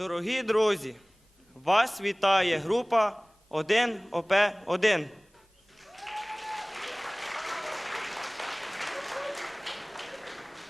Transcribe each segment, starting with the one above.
Дорогі друзі, вас вітає група 1 ОП1.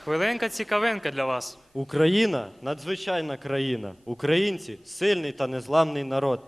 Хвилинка цікавинка для вас. Україна надзвичайна країна. Українці сильний та незламний народ.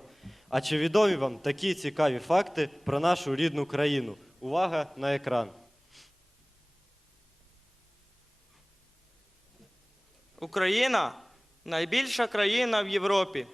А чи відомі вам такі цікаві факти про нашу рідну країну? Увага на екран. Україна найбільша країна в Європі.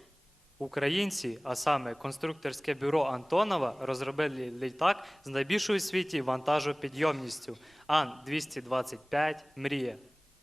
Українці, а саме конструкторське бюро Антонова, розробили літак з найбільшою в світі вантажопідйомністю Ан-225 Мрія.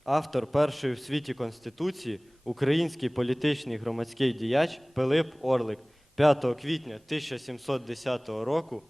Автор першої в світі конституції, український політичний громадський діяч Пилип Орлик 5 квітня 1710 року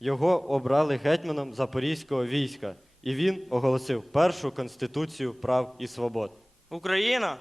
його обрали гетьманом Запорізького війська, і він оголосив першу конституцію прав і свобод. Україна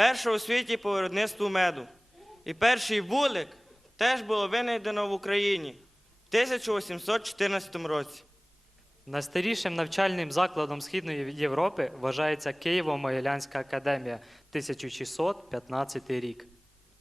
перша у світі по виробництву меду. І перший вулик теж було винайдено в Україні в 1814 році. Найстарішим навчальним закладом Східної Європи вважається Києво-Могилянська академія 1615 рік.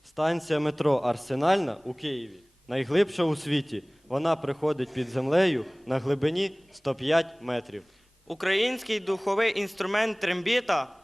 Станція метро Арсенальна у Києві найглибша у світі. Вона приходить під землею на глибині 105 метрів. Український духовий інструмент трембіта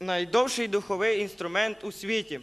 найдовший духовий інструмент у світі.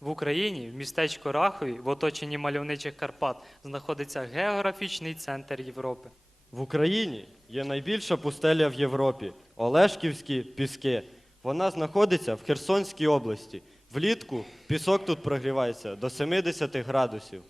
В Україні, в містечку Рахові, в оточенні мальовничих Карпат, знаходиться географічний центр Європи. В Україні є найбільша пустеля в Європі Олешківські піски. Вона знаходиться в Херсонській області. Влітку пісок тут прогрівається до 70 градусів.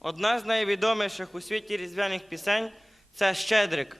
Одна з найвідоміших у світі різдвяних пісень це Щедрик.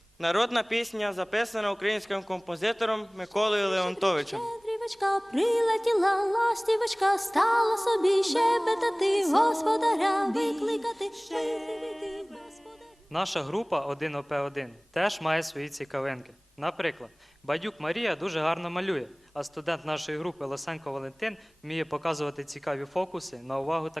Народна пісня, записана українським композитором Миколою Леонтовичем. Щедрівочка прилетіла, ластівочка стала собі щебетати, господаря викликати, щедрівки, господаря. Наша група 1ОП1 теж має свої цікавинки. Наприклад, Бадюк Марія дуже гарно малює, а студент нашої групи Лосенко Валентин вміє показувати цікаві фокуси на увагу та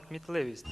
кмітливість.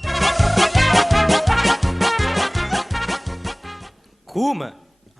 Куме,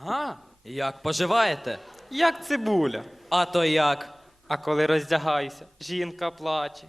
А, як поживаєте? як цибуля. А то як? А коли роздягаюся, жінка плаче.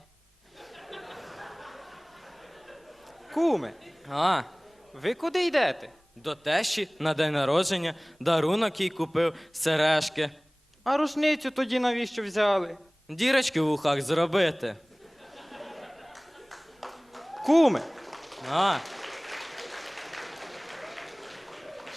Куме, А, ви куди йдете? до тещі на день народження дарунок їй купив сережки. А рушницю тоді навіщо взяли? Дірочки в ухах зробити. Куме, А.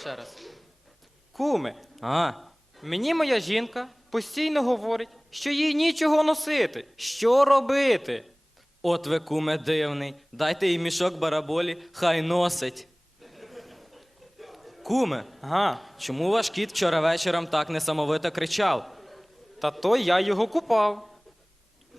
Ще раз. Куме, А. мені моя жінка постійно говорить, що їй нічого носити. Що робити? От ви куме дивний. Дайте їй мішок бараболі, хай носить. Куме, Ага, чому ваш кіт вчора вечором так несамовито кричав? та то я його купав.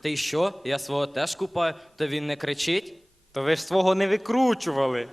Ти що? Я свого теж купаю, то він не кричить? То ви ж свого не викручували.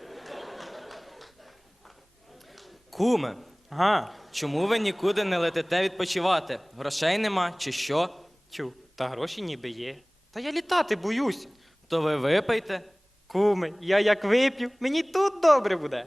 Куме, Ага, чому ви нікуди не летите відпочивати? Грошей нема чи що? чу, та гроші ніби є. Та я літати боюсь. То ви випийте. Куме, я як вип'ю, мені тут добре буде.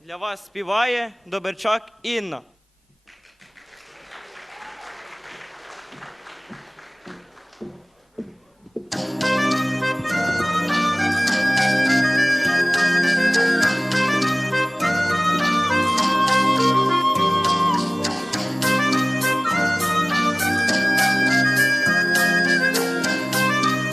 Для вас співає Доберчак Інна.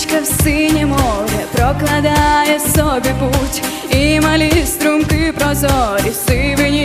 Річка в синє море, прокладає собі путь, і малі струмки прозорі, сивині.